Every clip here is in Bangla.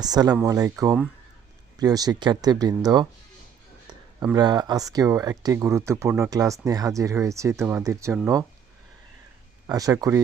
আসসালামু আলাইকুম, প্রিয় শিক্ষার্থীবৃন্দ। আমরা আজকেও একটি গুরুত্বপূর্ণ ক্লাস নিয়ে হাজির হয়েছি তোমাদের জন্য। আশা করি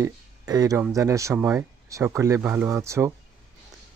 এই রমজানের সময় সকলে ভালো আছো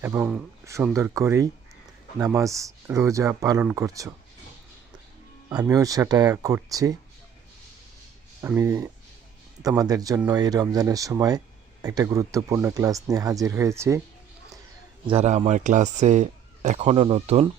এবং সুন্দর করেই নামাজ, রোজা পালন করছ। আমিও সেটা করছি। আমি তোমাদের জন্য এই রমজানের সময় একটা গুরুত্বপূর্ণ ক্লাস নিয়ে হাজির হয়েছি। যারা আমার ক্লাসে এখনও নতুন,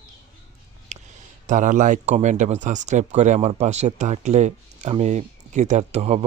তারা লাইক কমেন্ট এবং সাবস্ক্রাইব করে আমার পাশে থাকলে আমি কৃতার্থ হব।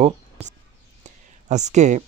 আজকে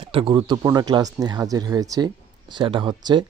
একটা গুরুত্বপূর্ণ ক্লাস নিয়ে হাজির হয়েছি, সেটা হচ্ছে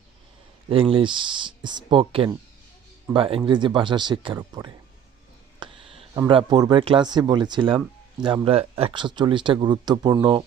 ইংলিশ স্পোকেন বা ইংরেজি ভাষা শিক্ষার উপরে। আমরা পূর্বের ক্লাসে বলেছিলাম যে আমরা একশো চল্লিশটা গুরুত্বপূর্ণ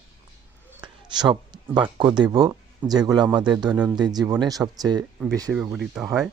সব বাক্য দেব। যেগুলো আমাদের দৈনন্দিন জীবনে সবচেয়ে বেশি ব্যবহৃত হয়,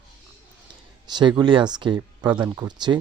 সেগুলি আজকে প্রদান করছি।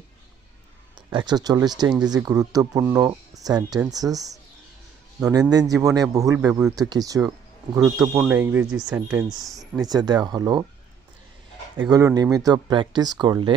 একশো চল্লিশটি ইংরেজি গুরুত্বপূর্ণ সেন্টেন্সেস দৈনন্দিন জীবনে বহুল ব্যবহৃত কিছু গুরুত্বপূর্ণ ইংরেজি সেন্টেন্স নিচে দেওয়া হলো। এগুলো নিয়মিত প্র্যাকটিস করলে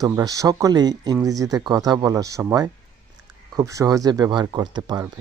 তোমরা সকলেই ইংরেজিতে কথা বলার সময় খুব সহজে ব্যবহার করতে পারবে।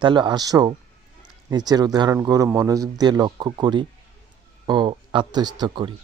তাহলে আসো নিচের উদাহরণগুলো মনোযোগ দিয়ে লক্ষ্য করি ও আত্মস্থ করি।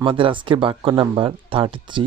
আমাদের আজকের বাক্য নাম্বার থার্টি থ্রি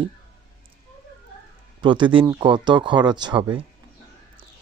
প্রতিদিন কত খরচ হবে?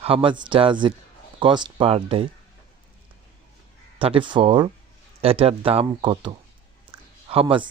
How much does it cost per day thirty four এটার দাম কত? How much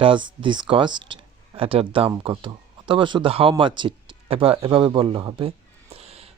does this cost এটার দাম কত? অথবা শুধু হাউ মাচ ইট এভাবে বললে হবে।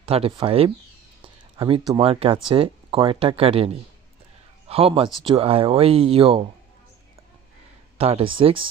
থার্টি ফাইভ আমি তোমার কাছে কয় টাকা ঋণী? হাউ মাচ ডু আই ওই ইয়ো থার্টি সিক্স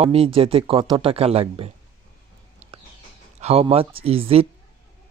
আমি যেতে কত টাকা লাগবে? How much is it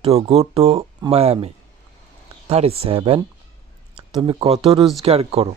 to go to Miami thirty seven তুমি কত রোজগার করো?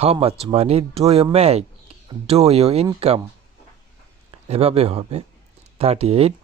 How much money do you make do you income এভাবে হবে। থার্টি এইট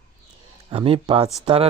আমি পাঁচ তারা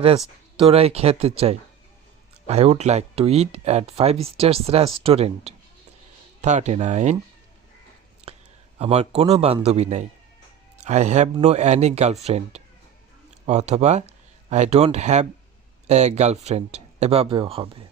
রেস্তোরাঁয় খেতে চাই। I would like to eat at five stars restaurant thirty nine আমার কোনো বান্ধবী নেই। I have no any girlfriend অথবা I don't have a girlfriend এভাবেও হবে।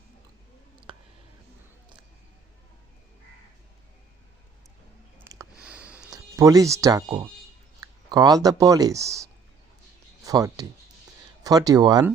পুলিশ ডাকো। Call the police forty forty one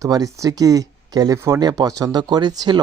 তোমার স্ত্রী কি ক্যালিফোর্নিয়া পছন্দ করেছিল?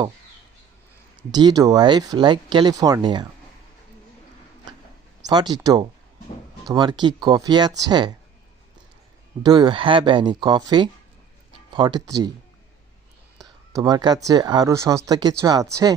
Did wife like California forty two তোমার কি কফি আছে? Do you have any coffee forty three তোমার কাছে আরও সস্তা কিছু আছে?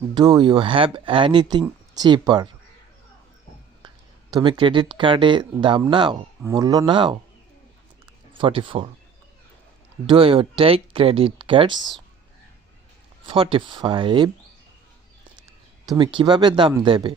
Do you have anything cheaper তুমি ক্রেডিট কার্ডে দাম নাও, মূল্য নাও? Forty four do you take credit cards forty five তুমি কীভাবে দাম দেবে?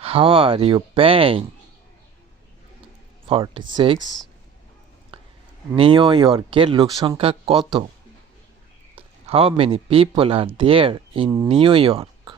How are you paying forty six New ইয়র্কের লোকসংখ্যা কত? How many people are there in New York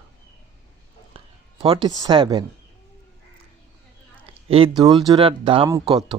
forty seven এই দুলজোড়ার দাম কত?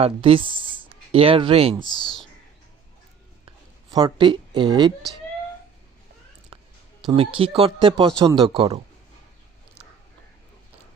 Are this earrings forty eight তুমি কি করতে পছন্দ করো?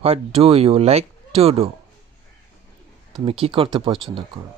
What do you like to do তুমি কি করতে পছন্দ করো?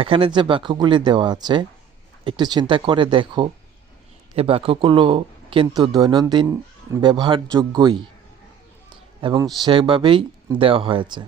এখানে যে বাক্যগুলি দেওয়া আছে, একটু চিন্তা করে দেখো। এই বাক্যগুলো কিন্তু দৈনন্দিন ব্যবহারযোগ্যই এবং সেভাবেই দেওয়া হয়েছে।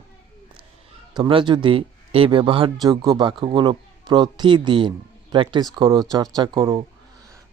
তোমরা যদি এই ব্যবহারযোগ্য বাক্যগুলো প্রতিদিন প্র্যাকটিস করো, চর্চা করো,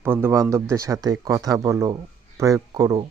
বন্ধুবান্ধবদের সাথে কথা বলো, প্রয়োগ করো,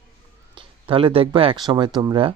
তাহলে দেখবে এক সময় তোমরা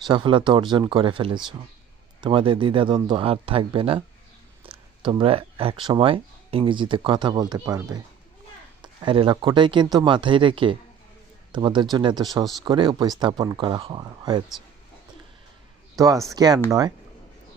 সফলতা অর্জন করে ফেলেছ। তোমাদের দ্বিধাদ্বন্দ্ব আর থাকবে না। তোমরা এক সময় ইংরেজিতে কথা বলতে পারবে। আর এই লক্ষ্যটাই কিন্তু মাথায় রেখে তোমাদের জন্য এত সহজ করে উপস্থাপন করা হয়েছে। তো আজকে আর নয়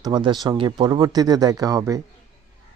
তোমাদের সঙ্গে পরবর্তীতে দেখা হবে।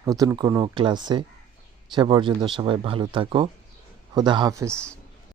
নতুন কোনো ক্লাসে সে পর্যন্ত সবাই ভালো থাকো। খুদা হাফিজ।